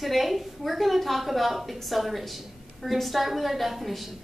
Today, we're going to talk about acceleration. We're going to start with our definition.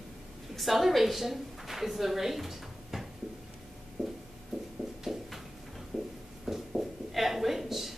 Acceleration is the rate at which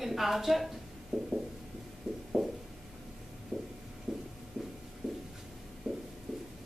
an object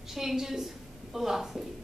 changes velocity.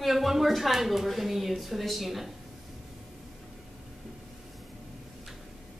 We have one more triangle we're going to use for this unit.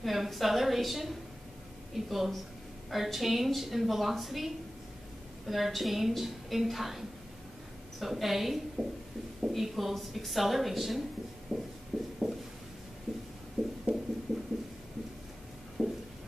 We have acceleration equals our change in velocity with our change in time. So A equals acceleration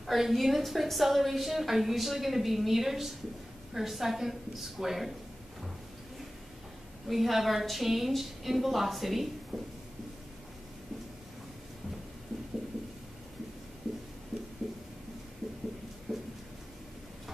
Our units for acceleration are usually going to be meters per second squared. We have our change in velocity.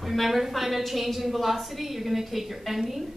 Remember to find our change in velocity, you're going to take your ending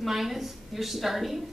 minus your starting,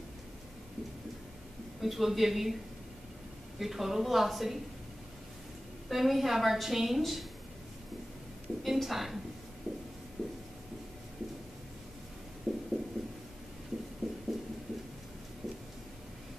which will give you your total velocity. Then we have our change in time.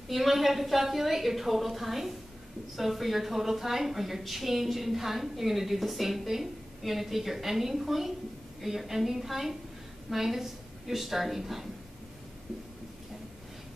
You might have to calculate your total time. So for your total time or your change in time, you're going to do the same thing. You're going to take your ending point or your ending time minus your starting time. Okay.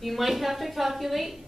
You might have to calculate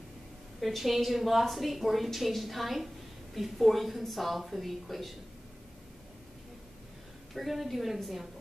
your change in velocity or your change in time before you can solve for the equation. We're going to do an example.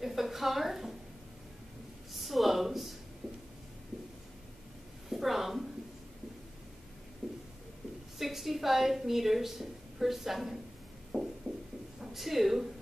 If a car slows from 65 meters per second to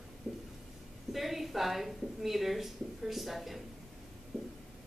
35 meters per second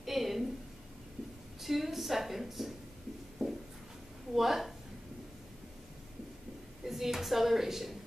in two seconds, what is the acceleration?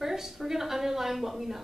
First, we're going to underline what we know.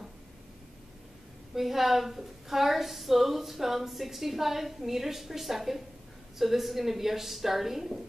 We have car slows from 65 meters per second, so this is going to be our starting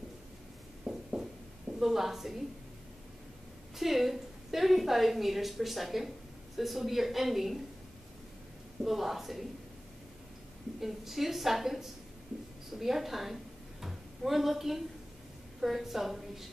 velocity to 35 meters per second. So this will be your ending velocity. In two seconds, this will be our time. We're looking for acceleration.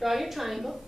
Draw your triangle.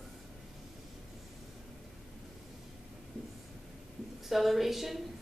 Acceleration,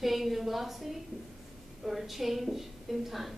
change in velocity, or change in time.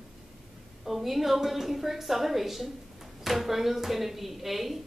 Well, we know we're looking for acceleration. So our formula is going to be A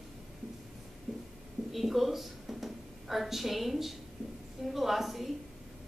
equals our change in velocity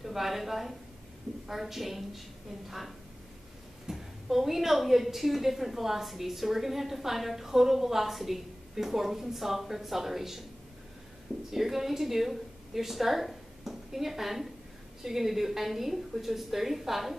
divided by our change in time. Well, we know we had two different velocities, so we're going to have to find our total velocity before we can solve for acceleration. So you're going to do your start and your end. So you're going to do ending, which was 35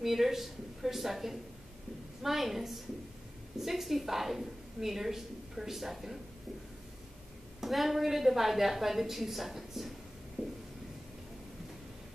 meters per second, minus 65 meters per second. Then we're going to divide that by the 2 seconds.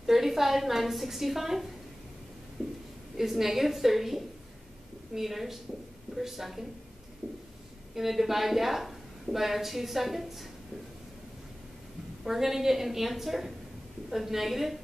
35 minus 65 is negative 30 meters per second. Going to divide that by our 2 seconds. We're going to get an answer of negative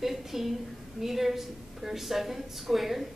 15 meters per second squared,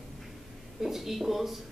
which equals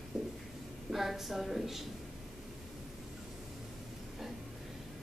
our acceleration. Okay.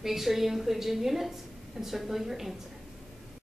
Make sure you include your units and circle your answer.